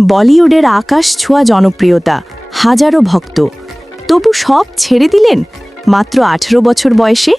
বলিউডের আকাশ ছোঁয়া জনপ্রিয়তা, হাজারো ভক্ত। তবু সব ছেড়ে দিলেন? মাত্র আঠেরো বছর বয়সে?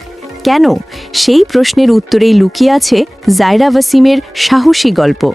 কেন? সেই প্রশ্নের উত্তরেই লুকিয়ে আছে জায়রা ওয়াসিমের সাহসী গল্প।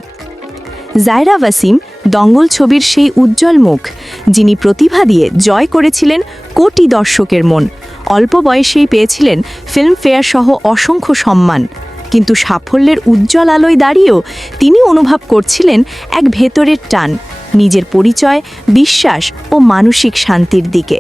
জায়রা ওয়াসিম দঙ্গল ছবির সেই উজ্জ্বল মুখ, যিনি প্রতিভা দিয়ে জয় করেছিলেন কোটি দর্শকের মন। অল্প বয়সেই পেয়েছিলেন ফিল্মফেয়ার সহ অসংখ্য সম্মান। কিন্তু সাফল্যের উজ্জ্বল আলোয় দাঁড়িয়েও তিনি অনুভব করছিলেন এক ভেতরের টান, নিজের পরিচয়, বিশ্বাস ও মানসিক শান্তির দিকে।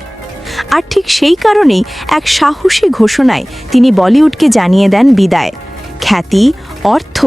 আর ঠিক সেই কারণেই এক সাহসী ঘোষণায় তিনি বলিউডকে জানিয়ে দেন বিদায়। খ্যাতি, অর্থ,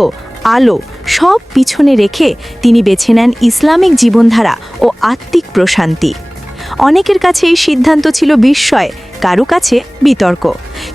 আলো সব পিছনে রেখে তিনি বেছে নেন ইসলামিক জীবনধারা ও আত্মিক প্রশান্তি। অনেকের কাছে এই সিদ্ধান্ত ছিল বিস্ময়, কারও কাছে বিতর্ক।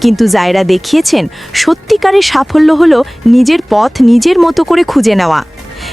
কিন্তু জায়রা দেখিয়েছেন, সত্যিকারের সাফল্য হলো নিজের পথ নিজের মতো করে খুঁজে নেওয়া।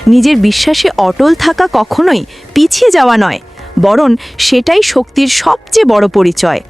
নিজের বিশ্বাসে অটল থাকা কখনোই পিছিয়ে যাওয়া নয়, বরং সেটাই শক্তির সবচেয়ে বড় পরিচয়।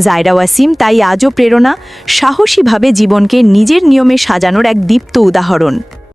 জায়রা ওয়াসিম তাই আজও প্রেরণা, সাহসীভাবে জীবনকে নিজের নিয়মে সাজানোর এক দীপ্ত উদাহরণ।